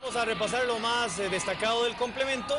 Vamos a repasar lo más eh, destacado del complemento.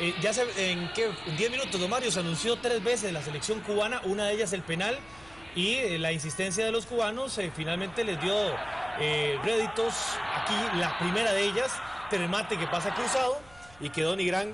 Eh, ya se, en, ¿qué? en 10 minutos, don Mario, se anunció tres veces la selección cubana, una de ellas el penal, y eh, la insistencia de los cubanos finalmente les dio réditos. Aquí la primera de ellas, remate que pasa cruzado, y quedó Nigrán,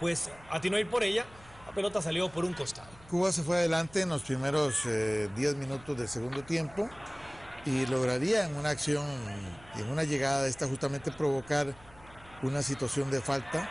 pues atinó a ir por ella, la pelota salió por un costado. Cuba se fue adelante en los primeros 10 minutos del segundo tiempo y lograría en una acción y en una llegada de esta justamente provocar una situación de falta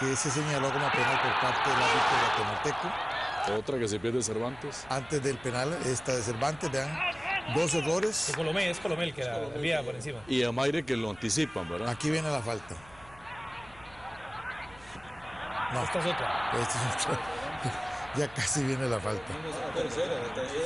que se señaló como penal por parte del árbitro guatemalteco. Otra que se pierde Cervantes. Antes del penal, esta de Cervantes, vean, dos errores. Es Colomé, es Colomé el que la envía por encima. Y a Mayre que lo anticipan, ¿verdad? Aquí viene la falta. No. Esta es otra. Esta es otra. ya casi viene la falta.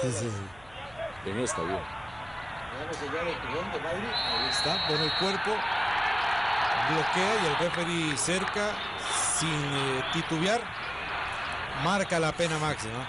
Sí, sí, sí. En esta, bien. Ahí está, pone el cuerpo, bloquea y el referee cerca, sin eh, titubear, marca la pena máxima.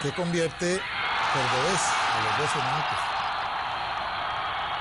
Que convierte Cordobés a los 12 minutos.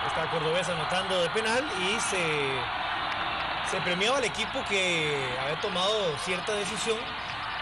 Está Cordobés anotando de penal y se, se premiaba al equipo que había tomado cierta decisión,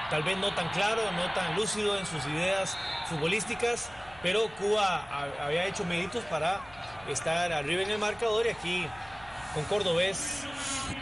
tal vez no tan claro, no tan lúcido en sus ideas futbolísticas, pero Cuba había hecho méritos para estar arriba en el marcador y aquí con Cordobés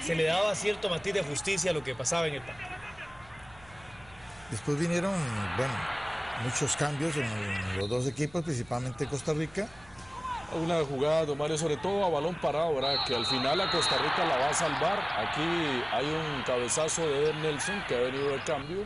se le daba cierto matiz de justicia a lo que pasaba en el partido. Después vinieron, bueno, muchos cambios en los dos equipos, principalmente Costa Rica. Una jugada, don Mario, sobre todo a balón parado, ¿verdad? Que al final a Costa Rica la va a salvar. Aquí hay un cabezazo de Nelson que ha venido de cambio,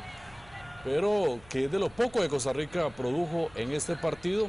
pero que de lo poco que Costa Rica produjo en este partido.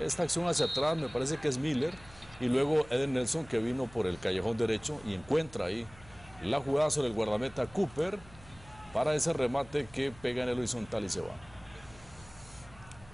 Esta acción hacia atrás me parece que es Miller y luego Eder Nelson que vino por el callejón derecho y encuentra ahí la jugada sobre el guardameta Cooper para ese remate que pega en el horizontal y se va.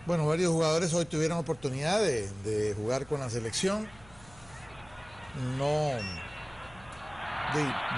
Bueno, varios jugadores hoy tuvieron oportunidad de, jugar con la selección. No,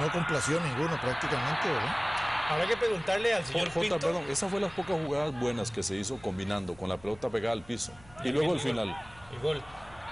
no complació ninguno prácticamente, ¿verdad? Habrá que preguntarle al señor J, Pinto. perdón, esa fue las pocas jugadas buenas que se hizo combinando con la pelota pegada al piso. Y luego el final. El gol.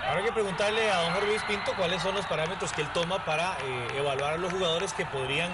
Habrá que preguntarle a don Jorge Luis Pinto cuáles son los parámetros que él toma para eh, evaluar a los jugadores que podrían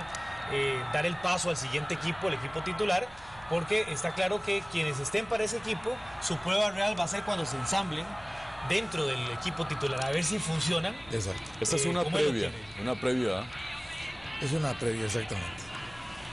eh, dar el paso al siguiente equipo, el equipo titular, porque está claro que quienes estén para ese equipo, su prueba real va a ser cuando se ensamblen dentro del equipo titular, a ver si funcionan. Exacto. Esta es Eh, una ¿cómo él lo previa, una previa. ¿ah? Es una previa, exactamente.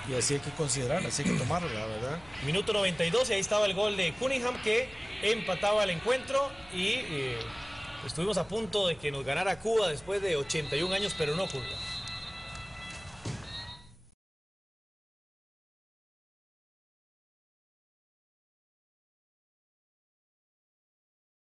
Y así hay que considerarla, así hay que tomarla, ¿verdad? Minuto 92 y ahí estaba el gol de Cunningham que empataba el encuentro y eh, estuvimos a punto de que nos ganara Cuba después de 81 años, pero no ocurrió.